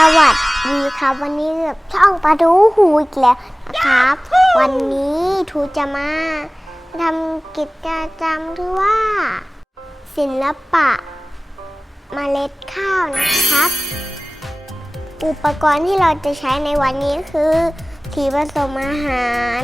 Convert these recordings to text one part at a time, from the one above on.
วัสดีครับวันนี้กับช่องปลาดูหูอีกแล้วนะครับ วันนี้ทูจะมาทำกิจกรรมที่ว่า ศิลปะเมล็ดข้าวนะครับ อุปกรณ์ที่เราจะใช้ในวันนี้คือสีผสมอาหาร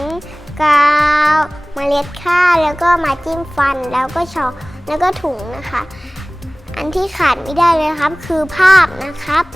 กาวเมล็ดข้าวแล้วก็มาจิ้มฟันแล้วก็ช้อนแล้วก็ถุงนะคะ อันที่ขาดไม่ได้เลยนะครับคือภาพนะครับนี่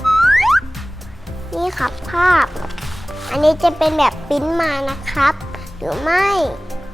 ครับภาพ อันนี้จะเป็นแบบปิ้นมานะครับ หรือไม่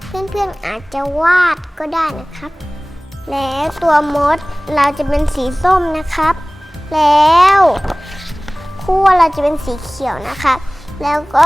เพื่อนๆอาจจะวาดก็ได้นะครับ แล้วตัวมดเราจะเป็นสีส้มนะครับ แล้วขั้วเราจะเป็นสีเขียวนะครับ แล้วก็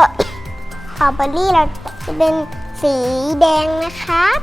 สตรอเบอรี่เราจะเป็นสีแดงนะครับ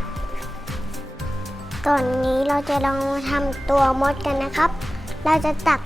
ก่อนนี้เราจะลองทำตัวมดกันนะครับ เราจะตัก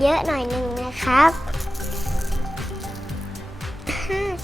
เยอะหน่อยหนึ่งนะครับ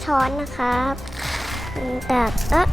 ช้อนนะครับตักเอ๊ะ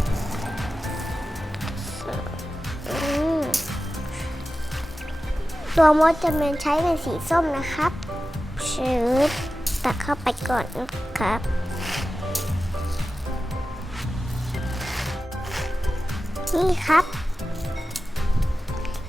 ตัวมดจะเป็นใช้เป็นสีส้มนะครับชืดตักเข้าไปก่อนนะครับ นี่ครับ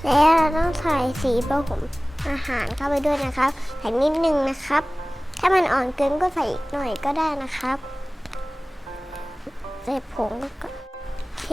แล้วเราต้องใส่สีผสมอาหารเข้าไปด้วยนะครับ ใส่นิดนึงนะครับ ถ้ามันอ่อนเกินก็ใส่อีกหน่อยก็ได้นะครับ ใส่ผงก็โอเค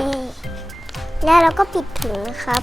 แล้วเราก็ปิดถุงนะครับ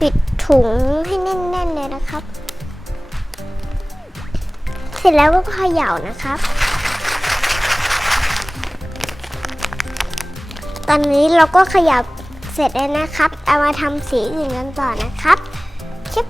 ปิดถุงให้แน่นๆเลยนะครับ เสร็จแล้วก็เขย่านะครับ ตอนนี้เราก็ขยับเสร็จแล้วนะครับ เอามาทำสีอื่นกันต่อนะครับชิบ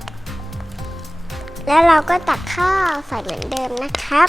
แล้วเราก็ตักข้าวใส่เหมือนเดิมนะครับ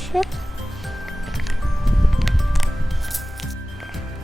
ชิบ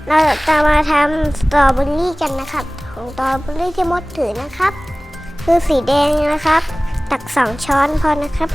เราจะมาทำสตรอเบอรี่กันนะครับ ของสตรอเบอรี่ที่มดถือนะครับ คือสีแดงนะครับ ตักสองช้อนพอนะครับ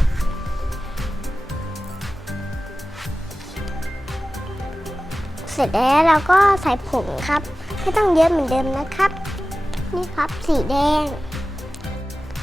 เสร็จแล้วเราก็ใส่ผงครับ ไม่ต้องเยอะเหมือนเดิมนะครับ นี่ครับสีแดง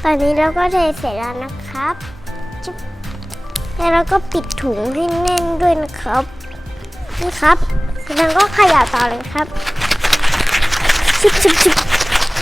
ตอนนี้เราก็เทเสร็จแล้วนะครับแล้วเราก็ปิดถุงให้แน่นด้วยนะครับ นี่ครับ แล้วก็ขย่าต่อเลยครับชุบชุบชุบ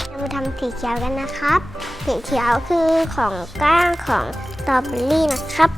เรามาทำสีเขียวกันนะครับ สีเขียวคือของก้างของตอเบอรี่นะครับ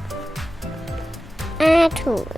อาถุง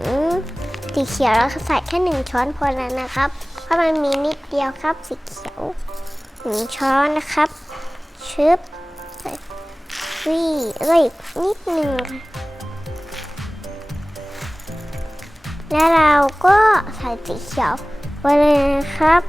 สีเขียวเราใส่แค่หนึ่งช้อนพอแล้วนะครับ เพราะมันมีนิดเดียวครับสีเขียวหนึ่งช้อนนะครับชึบใส่วีเอ้ยนิดหนึ่งค่ะ แล้วเราก็ใส่สีเขียวไปเลยนะครับ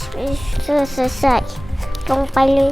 ใส่ใส่ใส่ลงไปเลย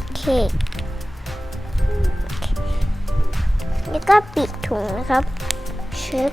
โอเคแล้วก็ปิดถุงนะครับชึบ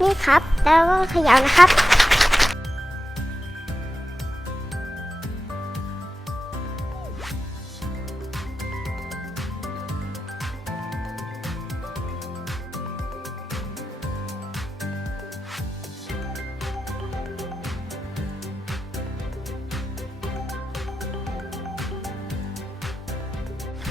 นี่ครับ แล้วก็ขย่านะครับ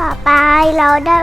ต่อไปเราได้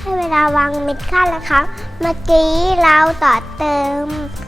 ให้เวลาวางเม็ดข้าวแล้วครับเมื่อกี้เราต่อเติม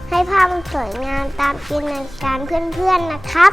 ให้ภาพมันสวยงามตามจินตนาการเพื่อนๆนะครับ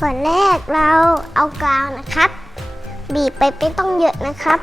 ส่วนแรกเราเอากาวนะครับ บีบไปไม่ต้องเยอะนะครับ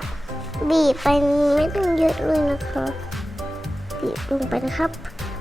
บีบไปไม่ต้องเยอะเลยนะครับ บีบลงไปนะครับ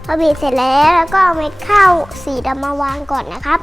พอบีบเสร็จแล้วแล้วก็เอาเม็ดข้าวสีดำมาวางก่อนนะครับ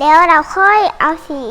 แล้วเราค่อยเอาสี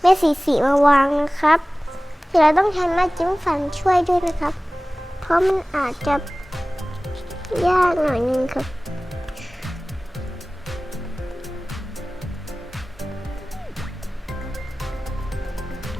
เม็ดสีสีมาวางนะครับ เราต้องใช้ไม้จิ้มฟันช่วยด้วยนะครับ เพราะมันอาจจะยากหน่อยนึงครับ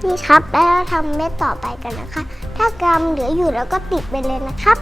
นี่ครับ แล้วเราทำเม็ดต่อไปกันนะคะ ถ้ากรมเหลืออยู่แล้วก็ติดไปเลยนะครับ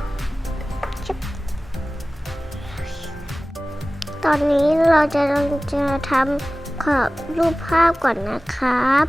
ตอนนี้เราจะลองจะทำขอบรูปภาพก่อนนะครับ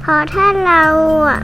เพราะถ้าเราอะ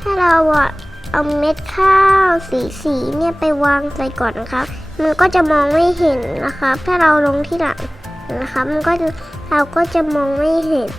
ถ้าเราอะเอาเม็ดข้าวสีสีๆเนี่ยไปวางใส่ก่อนนะครับ มันก็จะมองไม่เห็นนะครับ ถ้าเราลงที่หลังนะครับมันก็จะเราก็จะมองไม่เห็น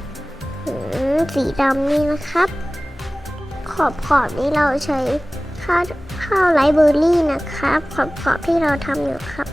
สีดำนี่นะครับ ขอบขอบนี่เราใช้ข้าวข้าวไรเบอร์รี่นะครับ ขอบขอบที่เราทำอยู่ครับ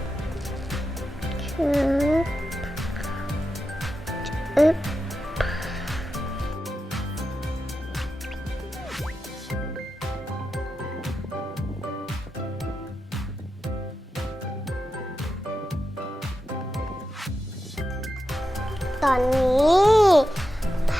คืออึ๊บ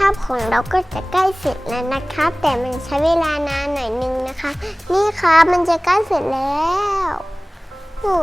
าพของเราก็จะใกล้เสร็จแล้วนะครับแต่มันใช้เวลานานหน่อยนึงนะคะ นี่ครับมันจะใกล้เสร็จแล้วโอ้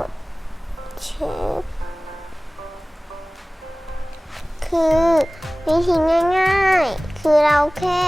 ชิบคือวิธีง่ายๆ คือเราแค่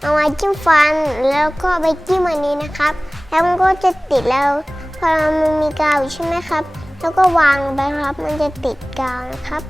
เอาไม้จิ้มฟันแล้วก็ไปจิ้มอันนี้นะครับ แล้วมันก็จะติดแล้วพอมันมีกาวใช่ไหมครับ แล้วก็วางไปครับ มันจะติดกาวนะครับ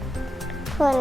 คน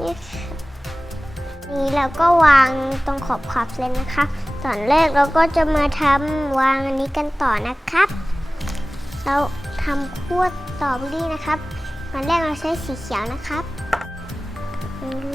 นี่ นี่เราก็วางตรงขอบขอบเลยนะคะตอนแรกเราก็จะมาทำวางอันนี้กันต่อนะครับ เราทำขวดสตรอบอรี่นะครับตอนแรกเราใช้สีเขียวนะครับ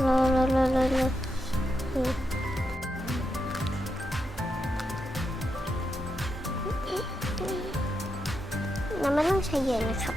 โรโรโรโรโรเราไม่ต้องใช้เยอะนะครับ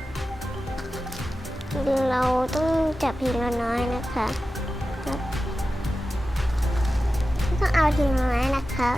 เราต้องจับทีละน้อยนะคะ ต้องเอาทีละน้นะครับ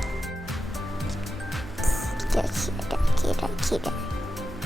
เดี๋ยวขีดได้ขีดได้ขีดได้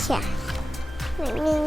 เขียหน่อยนึง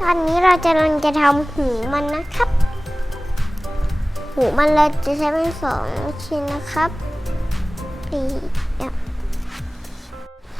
ตอนนี้เราจะลองจะทำหูมันนะครับ หูมันเราจะใช้เป็นสองชิ้นนะครับปี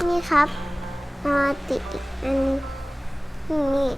นี่ครับมาติดอีกอันนี่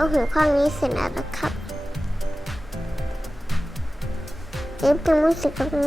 กหูข้างนี้เสร็จแล้วนะครับเอฟจะไม่เสร็จก็ต้อง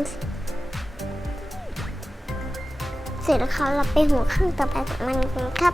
เสร็จแล้วครับเราไปหูข้างต่อไปของมันกันครับ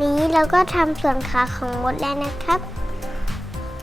นี้เราก็ทำส่วนขาของมดแล้วนะครับ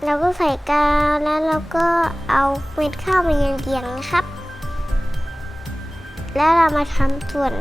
เราก็ใส่กาวแล้วเราก็เอาเม็ดข้าวมาเรียงๆนะครับ แล้วเรามาทำส่วน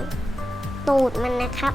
ตูดมันนะครับ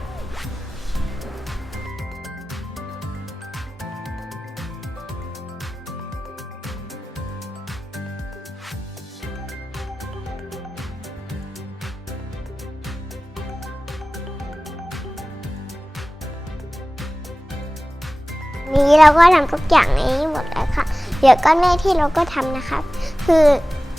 นี้เราก็ทำทุกอย่างในนี้หมดแล้วค่ะ เดี๋ยวก้อนแรกที่เราก็ทำนะครับ คือ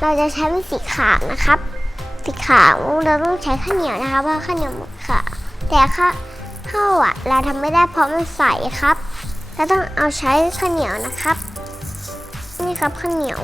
เราจะใช้เป็นสีขาวนะครับ สีขาวเราต้องใช้ข้าวเหนียวนะคะเพราะข้าวเหนียวหมดค่ะ แต่ข้าวข้าวอะเราทำไม่ได้เพราะมันใสครับเราต้องเอาใช้ข้าวเหนียวนะครับ นี่ครับข้าวเหนียว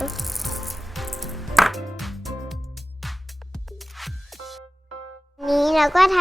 นี้เราก็ท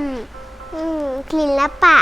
ำอืมศิละปะ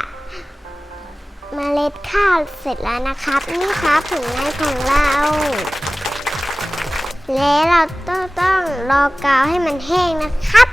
เมล็ดข้าวเสร็จแล้วนะครับ นี่ครับผลงานของเรา และเราต้องต้องรอกาวให้มันแห้งนะครับ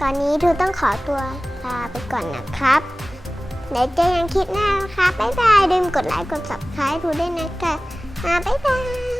ตอนนี้ทูต้องขอตัวลาไปก่อนนะครับเดี๋ยวเจอกันคลิปหน้านะคะ บ๊ายบาย ลืมกดไลค์ กด subscribe ทูด้วยนะคะ บ๊ายบาย